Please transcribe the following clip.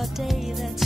a day that